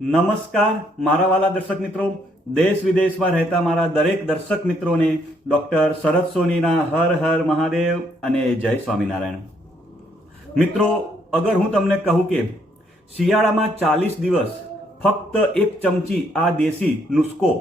નમસ્કાર, મારા વાલા દર્શક મિત્રો. દેશ વિદેશમાં રહેતા મારા દરેક દર્શક મિત્રોને ડોક્ટર શરદ સોનીના હર હર મહાદેવ અને જય સ્વામિનારાયણ. મિત્રો, અગર હું તમને કહું કે શિયાળામાં ચાલીસ દિવસ ફક્ત એક ચમચી આ દેશી નુસ્ખો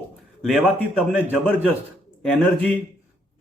લેવાથી તમને જબરજસ્ત એનર્જી,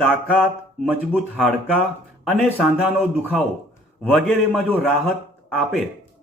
તાકાત, મજબૂત હાડકાં અને સાંધાનો દુખાવો વગેરેમાં જો રાહત આપે,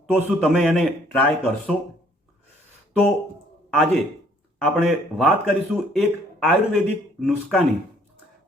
તો શું તમે એને ટ્રાય કરશો? તો આજે આપણે વાત કરીશું એક આયુર્વેદિક નુસ્ખાની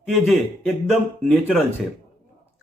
કે જે એકદમ નેચરલ છે.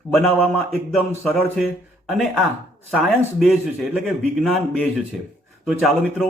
બનાવવામાં એકદમ સરળ છે અને આ સાયન્સ બેઝ છે, એટલે કે વિજ્ઞાન બેઝ છે. તો ચાલો મિત્રો,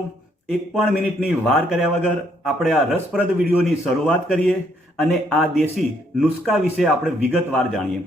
એક પણ મિનિટની વાર કર્યા વગર આપણે આ રસપ્રદ વિડીયોની શરૂઆત કરીએ અને આ દેશી નુસ્ખા વિશે આપણે વિગતવાર જાણીએ.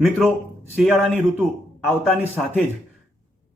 મિત્રો, શિયાળાની ઋતુ આવતાની સાથે જ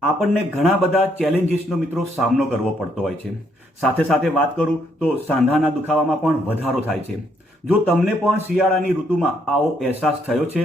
આપણને ઘણા બધા ચેલેન્જીસનો મિત્રો સામનો કરવો પડતો હોય છે. સાથે સાથે વાત કરું તો સાંધાના દુખાવામાં પણ વધારો થાય છે. જો તમને પણ શિયાળાની ઋતુમાં આવો અહેસાસ થયો છે,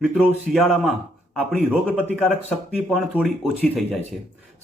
મિત્રો શિયાળામાં આપણી રોગપ્રતિકારક શક્તિ પણ થોડી ઓછી થઈ જાય છે.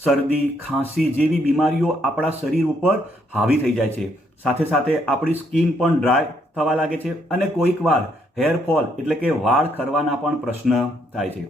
શરદી, ખાંસી જેવી બીમારીઓ આપણા શરીર ઉપર હાવી થઈ જાય છે. સાથે સાથે આપણી સ્કિન પણ ડ્રાય થવા લાગે છે અને કોઈક વાર હેરફોલ એટલે કે વાળ ખરવાના પણ પ્રશ્ન થાય છે.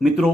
મિત્રો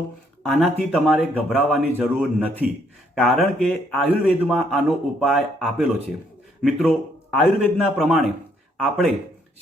આનાથી તમારે ગભરાવાની જરૂર નથી, કારણ કે આયુર્વેદમાં આનો ઉપાય આપેલો છે. મિત્રો, આયુર્વેદના પ્રમાણે આપણે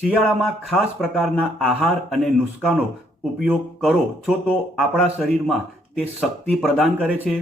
શિયાળામાં ખાસ પ્રકારના આહાર અને નુસ્ખાનો ઉપયોગ કરો છો તો આપણા શરીરમાં તે શક્તિ પ્રદાન કરે છે,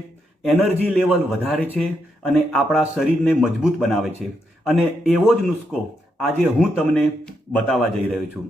એનર્જી લેવલ વધારે છે અને આપણા શરીરને મજબૂત બનાવે છે. અને એવો જ નુસ્ખો આજે હું તમને બતાવવા જઈ રહ્યો છું.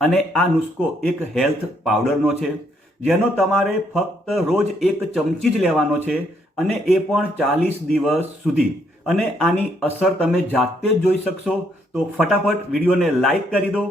અને આ નુસ્ખો એક હેલ્થ પાવડરનો છે. જેનો તમારે ફક્ત રોજ એક ચમચી જ લેવાનો છે અને એ પણ ચાલીસ દિવસ સુધી. અને આની અસર તમે જાતે જ જોઈ શકશો. તો ફટાફટ વિડીયોને લાઈક કરી દો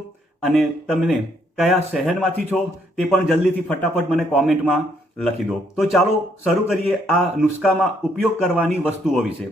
અને તમને કયા શહેરમાંથી છો તે પણ જલ્દીથી ફટાફટ મને કોમેન્ટમાં લખી દો. તો ચાલો શરૂ કરીએ આ નુસ્ખામાં ઉપયોગ કરવાની વસ્તુઓ વિશે.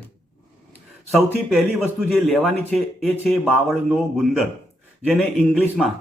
સૌથી પહેલી વસ્તુ જે લેવાની છે એ છે બાવળનો ગુંદર, જેને ઇંગ્લિશમાં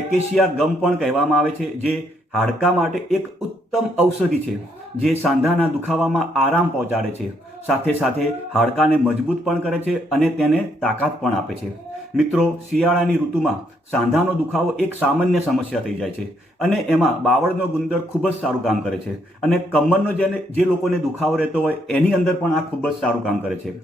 એકેશિયા ગમ પણ કહેવામાં આવે છે, જે હાડકા માટે એક ઉત્તમ ઔષધિ છે, જે સાંધાના દુખાવામાં આરામ પહોંચાડે છે. સાથે સાથે હાડકાને મજબૂત પણ કરે છે અને તેને તાકાત પણ આપે છે. મિત્રો, શિયાળાની ઋતુમાં સાંધાનો દુખાવો એક સામાન્ય સમસ્યા થઈ જાય છે અને એમાં બાવળનો ગુંદર ખૂબ જ સારું કામ કરે છે અને કમરનો જેને, જે લોકોને દુખાવો રહેતો હોય એની અંદર પણ આ ખૂબ જ સારું કામ કરે છે.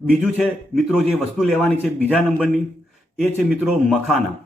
બીજું છે, મિત્રો, જે વસ્તુ લેવાની છે બીજા નંબરની, એ છે મિત્રો મખાના.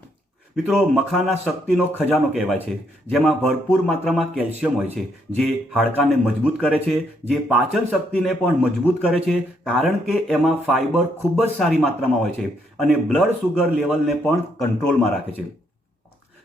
મિત્રો, મખાના શક્તિનો ખજાનો કહેવાય છે, જેમાં ભરપૂર માત્રામાં કેલ્શિયમ હોય છે, જે હાડકાને મજબૂત કરે છે, જે પાચન શક્તિને પણ મજબૂત કરે છે, કારણ કે એમાં ફાઇબર ખૂબ જ સારી માત્રામાં હોય છે અને બ્લડ સુગર લેવલને પણ કંટ્રોલમાં રાખે છે.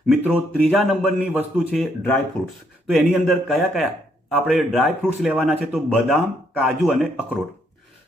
મિત્રો, ત્રીજા નંબરની વસ્તુ છે ડ્રાય ફ્રૂટ્સ. તો એની અંદર કયા કયા આપણે ડ્રાય ફ્રૂટ્સ લેવાના છે? તો બદામ, કાજુ અને અખરોટ.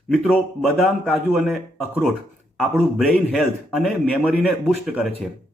મિત્રો, બદામ, કાજુ અને અખરોટ આપણું બ્રેઇન હેલ્થ અને મેમરીને બુસ્ટ કરે છે.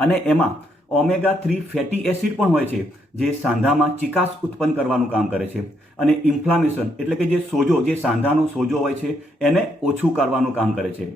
અને એમાં ઓમેગા થ્રી ફેટી એસિડ પણ હોય છે, જે સાંધામાં ચિકાસ ઉત્પન્ન કરવાનું કામ કરે છે. અને ઇન્ફ્લામેશન એટલે કે જે સોજો, જે સાંધાનો સોજો હોય છે, એને ઓછું કરવાનું કામ કરે છે.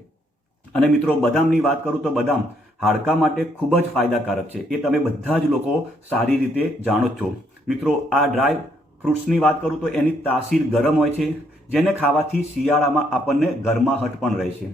અને મિત્રો, બદામની વાત કરું તો બદામ હાડકા માટે ખૂબ જ ફાયદાકારક છે. એ તમે બધા જ લોકો સારી રીતે જાણો જ છો. મિત્રો, આ ડ્રાય ફ્રૂટ્સની વાત કરું તો એની તાસીર ગરમ હોય છે, જેને ખાવાથી શિયાળામાં આપણને ગરમાહટ પણ રહે છે.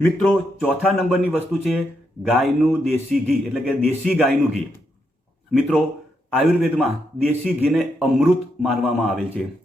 મિત્રો, ચોથા નંબરની વસ્તુ છે ગાયનું દેશી ઘી, એટલે કે દેશી ગાયનું ઘી. મિત્રો, આયુર્વેદમાં દેશી ઘીને અમૃત માનવામાં આવેલ છે.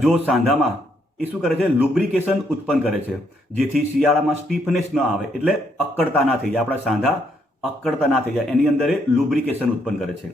જો સાંધામાં, એ શું કરે છે? લુબ્રિકેશન ઉત્પન્ન કરે છે. જેથી શિયાળામાં સ્ટીફનેસ ન આવે, એટલે અક્કડતા ના થઈ જાય. આપણા સાંધા અક્કડતા ના થઈ જાય. એની અંદર એ લુબ્રિકેશન ઉત્પન્ન કરે છે.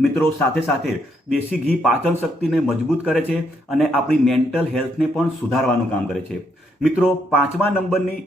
મિત્રો, સાથે સાથે દેશી ઘી પાચન શક્તિને મજબૂત કરે છે અને આપણી મેન્ટલ હેલ્થને પણ સુધારવાનું કામ કરે છે. મિત્રો, પાંચમા નંબરની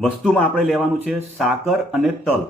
વસ્તુમાં આપણે લેવાનું છે સાકર અને તલ.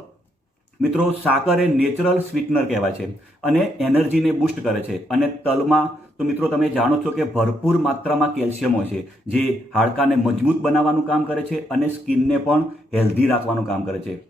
મિત્રો, સાકર એ નેચરલ સ્વીટનર કહેવાય છે અને એનર્જીને બૂસ્ટ કરે છે. અને તલમાં, તો મિત્રો, તમે જાણો છો કે ભરપૂર માત્રામાં કેલ્શિયમ હોય છે, જે હાડકાને મજબૂત બનાવવાનું કામ કરે છે અને સ્કિનને પણ હેલ્ધી રાખવાનું કામ કરે છે.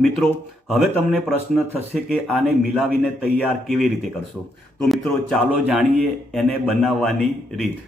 મિત્રો, હવે તમને પ્રશ્ન થશે કે આને મિલાવીને તૈયાર કેવી રીતે કરશો? તો મિત્રો, ચાલો જાણીએ એને બનાવવાની રીત.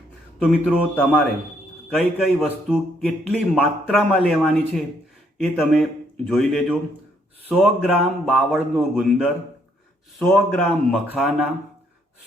તો મિત્રો, તમારે કઈ કઈ વસ્તુ કેટલી માત્રામાં લેવાની છે એ તમે જોઈ લેજો. સો ગ્રામ બાવળનો ગુંદર, સો ગ્રામ મખાના,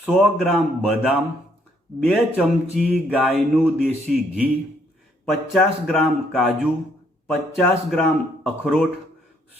સો ગ્રામ બદામ, બે ચમચી ગાયનું દેશી ઘી, પચાસ ગ્રામ કાજુ, પચાસ ગ્રામ અખરોટ,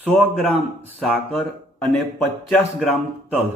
સો ગ્રામ સાકર અને પચાસ ગ્રામ તલ.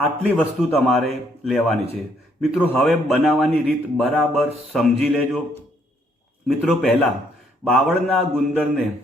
આટલી વસ્તુ તમારે લેવાની છે. મિત્રો, હવે બનાવવાની રીત બરાબર સમજી લેજો. મિત્રો, પહેલાં બાવળના ગુંદરને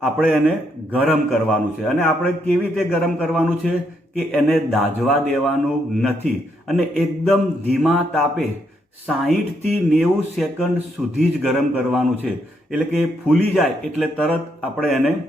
આપણે એને ગરમ કરવાનું છે. અને આપણે કેવી રીતે ગરમ કરવાનું છે કે એને દાજવા દેવાનું નથી. અને એકદમ ધીમા તાપે સાહીઠથી નેવું સેકન્ડ સુધી જ ગરમ કરવાનું છે. એટલે કે ફૂલી જાય એટલે તરત આપણે એને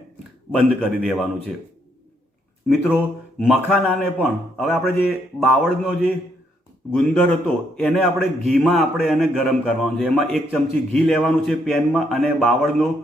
બંધ કરી દેવાનું છે. મિત્રો, મખાનાને પણ, હવે આપણે જે બાવળનો જે ગુંદર હતો, એને આપણે ઘીમાં આપણે એને ગરમ કરવાનું છે. એમાં એક ચમચી ઘી લેવાનું છે પેનમાં અને બાવળનો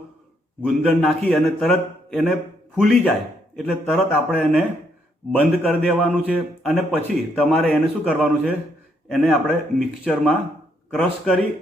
ગુંદર નાખી અને તરત એને ફૂલી જાય. એટલે તરત આપણે એને બંધ કરી દેવાનું છે અને પછી તમારે એને શું કરવાનું છે? એને આપણે મિક્સચરમાં ક્રશ કરી,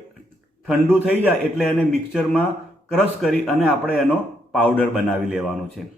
ઠંડુ થઈ જાય એટલે એને મિક્સચરમાં ક્રશ કરી અને આપણે એનો પાવડર બનાવી લેવાનો છે.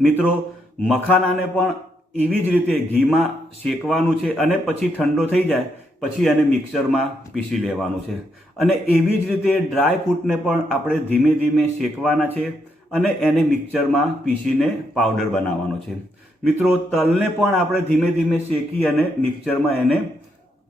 મિત્રો, મખાનાને પણ એવી જ રીતે ઘીમાં શેકવાનું છે અને પછી ઠંડો થઈ જાય, પછી એને મિક્સરમાં પીસી લેવાનું છે. અને એવી જ રીતે ડ્રાય ફ્રૂટને પણ આપણે ધીમે ધીમે શેકવાના છે અને એને મિક્સરમાં પીસીને પાવડર બનાવવાનો છે. મિત્રો, તલને પણ આપણે ધીમે ધીમે શેકી અને મિક્સરમાં એને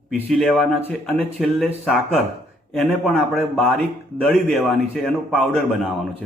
પીસી લેવાના છે અને છેલ્લે સાકર એને પણ આપણે બારીક દળી દેવાની છે, એનો પાવડર બનાવવાનો છે.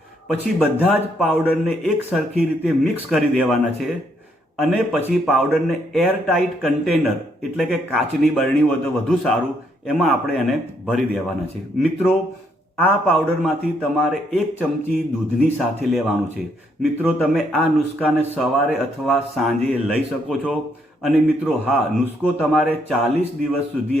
પછી બધા જ પાવડરને એક સરખી રીતે મિક્સ કરી દેવાના છે અને પછી પાવડરને એર ટાઈટ કન્ટેનર એટલે કે કાચની બરણી હોય તો વધુ સારું, એમાં આપણે એને ભરી દેવાના છે. મિત્રો, આ પાવડરમાંથી તમારે એક ચમચી દૂધની સાથે લેવાનું છે. મિત્રો, તમે આ નુસ્ખાને સવારે અથવા સાંજે લઈ શકો છો. અને મિત્રો, હા, નુસ્ખો તમારે ચાલીસ દિવસ સુધી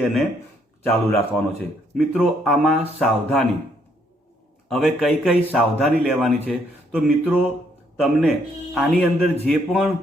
એને ચાલુ રાખવાનો છે. મિત્રો, આમાં સાવધાની. હવે કઈ કઈ સાવધાની લેવાની છે? તો મિત્રો, તમને આની અંદર જે પણ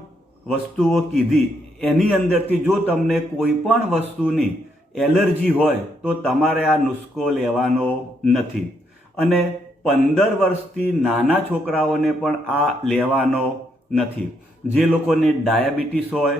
વસ્તુઓ કીધી. એની અંદરથી જો તમને કોઈ પણ વસ્તુની એલર્જી હોય, તો તમારે આ નુસ્ખો લેવાનો નથી. અને પંદર વર્ષથી નાના છોકરાઓને પણ આ લેવાનો નથી. જે લોકોને ડાયાબિટીસ હોય,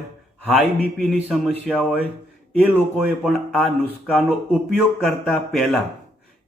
હાઈ બીપીની સમસ્યા હોય, એ લોકોએ પણ આ નુસ્ખાનો ઉપયોગ કરતા પહેલાં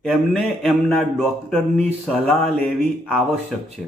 એમને એમના ડૉક્ટરની સલાહ લેવી આવશ્યક છે.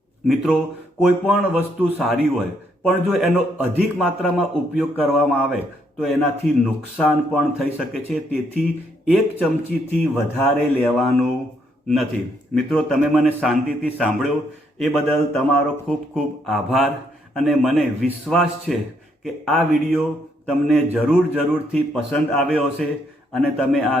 મિત્રો, કોઈ પણ વસ્તુ સારી હોય પણ જો એનો અધિક માત્રામાં ઉપયોગ કરવામાં આવે, તો એનાથી નુકસાન પણ થઈ શકે છે. તેથી એક ચમચીથી વધારે લેવાનું નથી. મિત્રો, તમે મને શાંતિથી સાંભળ્યો. એ બદલ તમારો ખૂબ ખૂબ આભાર અને મને વિશ્વાસ છે કે આ વીડિયો તમને જરૂર જરૂરથી પસંદ આવ્યો હશે અને તમે આ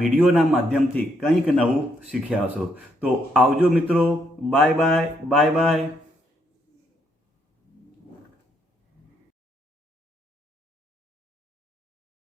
વિડીયોના માધ્યમથી કંઈક નવું શીખ્યા હશો. તો આવજો મિત્રો. Bye bye bye bye.